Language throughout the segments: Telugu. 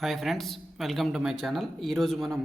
Hi friends welcome to my channel. ఈరోజు మనం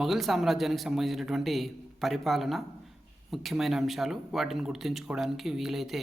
మొఘల్ సామ్రాజ్యానికి సంబంధించినటువంటి పరిపాలన ముఖ్యమైన అంశాలు వాటిని గుర్తుంచుకోవడానికి వీలైతే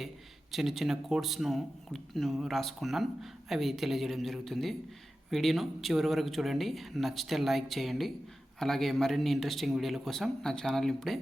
చిన్న చిన్న కోడ్స్ను రాసుకున్నాను అవి తెలియజేయడం జరుగుతుంది. వీడియోను చివరి వరకు చూడండి. నచ్చితే లైక్ చేయండి. అలాగే మరిన్ని ఇంట్రెస్టింగ్ వీడియోల కోసం నా ఛానల్ని ఇప్పుడే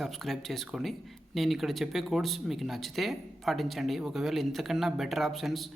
సబ్స్క్రైబ్ చేసుకోండి. నేను ఇక్కడ చెప్పే కోడ్స్ మీకు నచ్చితే పాటించండి. ఒకవేళ ఇంతకన్నా బెటర్ ఆప్షన్స్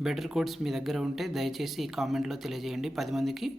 బెటర్ కోడ్స్ మీ దగ్గర ఉంటే దయచేసి కామెంట్లో తెలియజేయండి. పది మందికి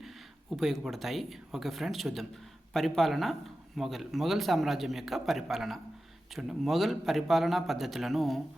ఉపయోగపడతాయి. ఓకే ఫ్రెండ్స్ చూద్దాం. పరిపాలన మొఘల్. మొఘల్ సామ్రాజ్యం యొక్క పరిపాలన. చూడండి. మొఘల్ పరిపాలనా పద్ధతులను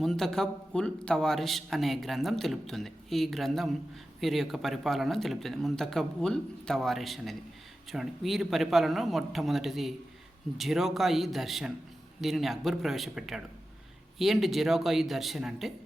ముంతఖబ్ ఉల్ తవారిష్ అనే గ్రంథం తెలుపుతుంది. ఈ గ్రంథం వీరి యొక్క పరిపాలన తెలుపుతుంది. ముంతఖబ్ ఉల్ తవారిష్ అనేది. చూడండి. వీరి పరిపాలనలో మొట్టమొదటిది జిరోకాయి దర్శన్. దీనిని అక్బర్ ప్రవేశపెట్టాడు. ఏంటి జిరోకాయి దర్శన్ అంటే?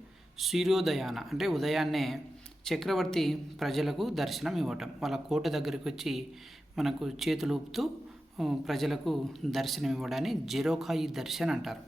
సూర్యోదయాన అంటే ఉదయాన్నే చక్రవర్తి ప్రజలకు దర్శనం ఇవ్వటం. వాళ్ళ కోట దగ్గరికి వచ్చి మనకు చేతులు ఊపుతూ ప్రజలకు దర్శనం ఇవ్వడాన్ని జిరోకాయి దర్శన్ అంటారు.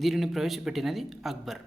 దీనిని ప్రవేశపెట్టినది అక్బర్.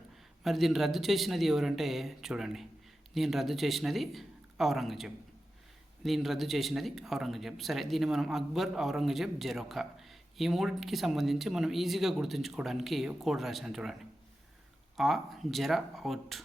మరి దీన్ని రద్దు చేసినది ఎవరంటే చూడండి. దీన్ని రద్దు చేసినది ఔరంగజేబ్. దీన్ని రద్దు చేసినది ఔరంగజేబ్. సరే దీన్ని మనం అక్బర్ ఔరంగజేబ్ జెరోకా ఈ మూడింటికి సంబంధించి మనం ఈజీగా గుర్తుంచుకోవడానికి కోడ్ రాశాను చూడండి. ఆ జర అవుట్.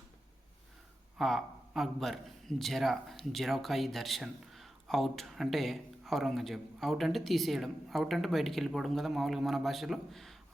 ఆ అక్బర్ జరా జరోకాయి దర్శన్. అవుట్ అంటే ఔరంగజేబ్. అవుట్ అంటే తీసేయడం. అవుట్ అంటే బయటికి వెళ్ళిపోవడం కదా మామూలుగా మన భాషలో.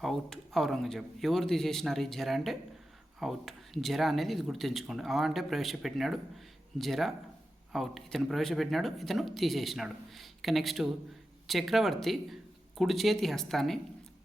అవుట్ ఔరంగజేబ్. ఎవరు తీసేసినారు ఈ జరా అంటే? అవుట్. జరా అనేది ఇది గుర్తుంచుకోండి. ఆ అంటే ప్రవేశపెట్టినాడు. జరా అవుట్. ఇతను ప్రవేశపెట్టినాడు ఇతను తీసేసినాడు. ఇక నెక్స్ట్ చక్రవర్తి కుడి చేతి హస్తాన్ని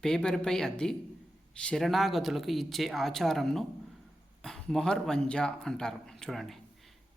పేపర్పై అద్ది శరణాగతులకు ఇచ్చే ఆచారంను మొహర్ వంజా అంటారు. చూడండి.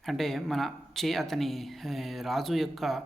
అంటే మన చే అతని రాజు యొక్క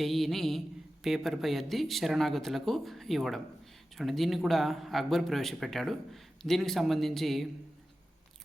చెయ్యిని పేపర్పై అద్ది శరణాగతులకు ఇవ్వడం. చూడండి. దీన్ని కూడా అక్బర్ ప్రవేశపెట్టాడు. దీనికి సంబంధించి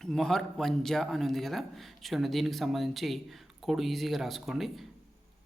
మొహర్ వంజా అని ఉంది కదా. చూడండి. దీనికి సంబంధించి కోడ్ ఈజీగా రాసుకోండి.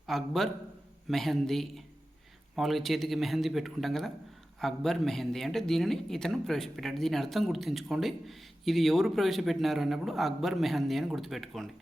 అక్బర్ మెహందీ. మామూలుగా చేతికి మెహందీ పెట్టుకుంటాం కదా. అక్బర్ మెహందీ. అంటే దీనిని ఇతను ప్రవేశపెట్టాడు. దీని అర్థం గుర్తుంచుకోండి. ఇది ఎవరు ప్రవేశపెట్టినారు అన్నప్పుడు అక్బర్ మెహందీ అని గుర్తుపెట్టుకోండి.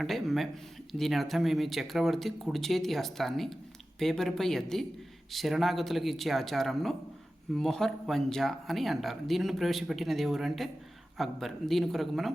అంటే మె దీని అర్థం ఏమి? చక్రవర్తి కుడి చేతి హస్తాన్ని పేపర్పై అద్ది శరణాగతులకు ఇచ్చే ఆచారంలో మొహర్ వంజా అని అంటారు. దీనిని ప్రవేశపెట్టినది ఎవరు అంటే అక్బర్. దీని కొరకు మనం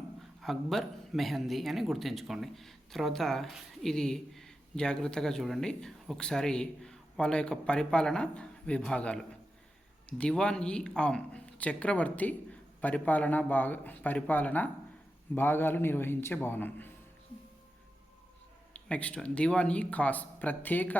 అక్బర్ మెహందీ అని గుర్తుంచుకోండి. తర్వాత ఇది జాగ్రత్తగా చూడండి. ఒకసారి వాళ్ళ యొక్క పరిపాలన విభాగాలు. దివాన్ ఈ ఆమ్ చక్రవర్తి పరిపాలన భాగ పరిపాలన భాగాలు నిర్వహించే భవనం. నెక్స్ట్ దివాన్ ఈ ఖాస్ ప్రత్యేక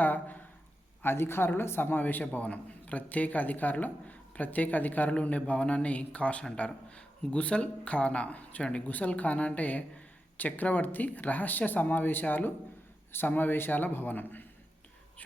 అధికారుల సమావేశ భవనం. ప్రత్యేక అధికారుల ప్రత్యేక అధికారులు ఉండే భవనాన్ని ఖాస్ అంటారు. గుసల్ ఖానా చూడండి గుసల్ ఖానా అంటే చక్రవర్తి రహస్య సమావేశాలు సమావేశాల భవనం.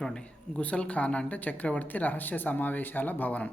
చూడండి. గుసల్ ఖానా అంటే చక్రవర్తి రహస్య సమావేశాల భవనం.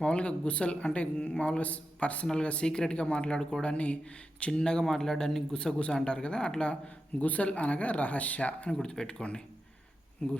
మామూలుగా గుసల్ అంటే మామూలుగా పర్సనల్గా సీక్రెట్గా మాట్లాడుకోవడాన్ని చిన్నగా మాట్లాడడాన్ని గుసగుస అంటారు కదా అట్లా గుసల్ అనగా రహస్య అని గుర్తుపెట్టుకోండి. గు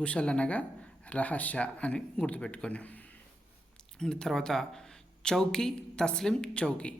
గుసల్ అనగా రహస్య అని గుర్తుపెట్టుకోండి. తర్వాత చౌకీ తస్లిం చౌకీ.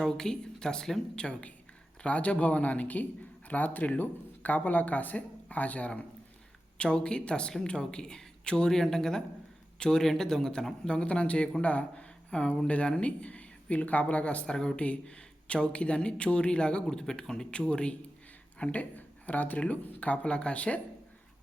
చౌకీ తస్లిం చౌకీ. రాజభవనానికి రాత్రిళ్ళు కాపలా కాసే ఆచారం. చౌకీ తస్లిం చౌకీ. చోరీ అంటాం కదా? చోరీ అంటే దొంగతనం. దొంగతనం చేయకుండా ఉండేదానిని వీళ్ళు కాపలా కాస్తారు కాబట్టి చౌకీ దాన్ని చోరీలాగా గుర్తుపెట్టుకోండి. చోరీ అంటే రాత్రిళ్ళు కాపలా కాసే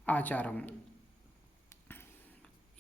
ఆచారం.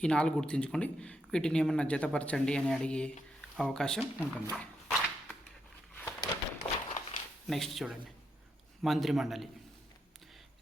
ఈ నాలుగు గుర్తుంచుకోండి. వీటిని ఏమన్నా జతపరచండి అని అడిగే అవకాశం ఉంటుంది. నెక్స్ట్ చూడండి. మంత్రిమండలి.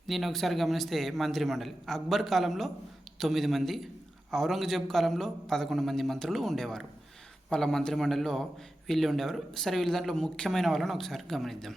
దీన్ని ఒకసారి గమనిస్తే మంత్రిమండలి అక్బర్ కాలంలో తొమ్మిది మంది ఔరంగజేబ్ కాలంలో పదకొండు మంది మంత్రులు ఉండేవారు. వాళ్ళ మంత్రిమండలిలో వీళ్ళు ఉండేవారు. సరే వీళ్ళ దాంట్లో ముఖ్యమైన వాళ్ళని ఒకసారి గమనిద్దాం.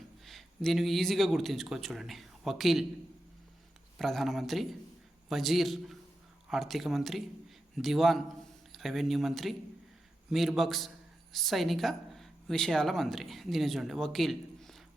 దీనికి ఈజీగా గుర్తుంచుకోవచ్చు చూడండి. వకీల్ ప్రధానమంత్రి వజీర్ ఆర్థిక మంత్రి దివాన్ రెవెన్యూ మంత్రి మీర్బక్స్ సైనిక విషయాల మంత్రి. దీన్ని చూడండి. వకీల్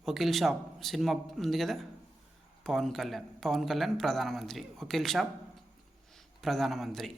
వకీల్ షాప్ సినిమా ఉంది కదా? పవన్ కళ్యాణ్. పవన్ కళ్యాణ్ ప్రధానమంత్రి. వకీల్ షాప్ ప్రధానమంత్రి.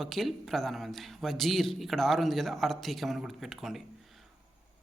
వకీల్ ప్రధానమంత్రి. వజీర్ ఇక్కడ ఆరు ఉంది కదా ఆర్థికం అని గుర్తుపెట్టుకోండి.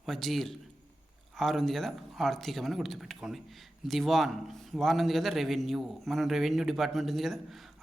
వజీర్ ఆరు ఉంది కదా ఆర్థికం అని గుర్తుపెట్టుకోండి. దివాన్ వాన్ ఉంది కదా రెవెన్యూ. మనం రెవెన్యూ డిపార్ట్మెంట్ ఉంది కదా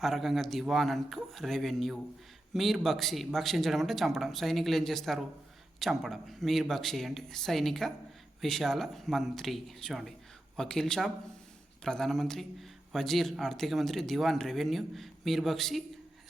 ఆ రకంగా దివాన్ అంటూ రెవెన్యూ. మీర్ బక్షి భక్షించడం అంటే చంపడం. సైనికులు ఏం చేస్తారు? చంపడం. మీర్ బక్షి అంటే సైనిక విషయాల మంత్రి. చూడండి. వకీల్ షాప్ ప్రధానమంత్రి వజీర్ ఆర్థిక మంత్రి దివాన్ రెవెన్యూ మీర్ బక్షి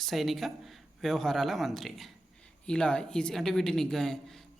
సైనిక వ్యవహారాల మంత్రి. ఇలా ఈజీ అంటే వీటిని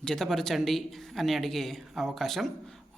జతపరచండి అని అడిగే అవకాశం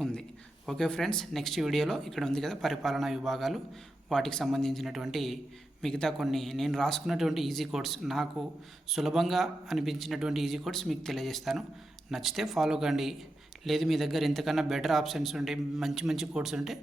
ఉంది. ఓకే ఫ్రెండ్స్ నెక్స్ట్ వీడియోలో ఇక్కడ ఉంది కదా పరిపాలనా విభాగాలు. వాటికి సంబంధించినటువంటి మిగతా కొన్ని నేను రాసుకున్నటువంటి ఈజీ కోడ్స్ నాకు సులభంగా అనిపించినటువంటి ఈజీ కోడ్స్ మీకు తెలియజేస్తాను. నచ్చితే ఫాలో కండి. లేదు మీ దగ్గర ఇంతకన్నా బెటర్ ఆప్షన్స్ ఉంటే మంచి మంచి కోడ్స్ ఉంటే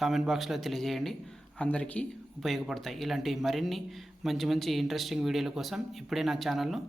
కామెంట్ బాక్స్లో తెలియజేయండి. అందరికీ ఉపయోగపడతాయి. ఇలాంటి మరిన్ని మంచి మంచి ఇంట్రెస్టింగ్ వీడియోల కోసం ఇప్పుడే నా ఛానల్ను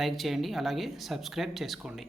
లైక్ చేయండి. అలాగే సబ్స్క్రైబ్ చేసుకోండి.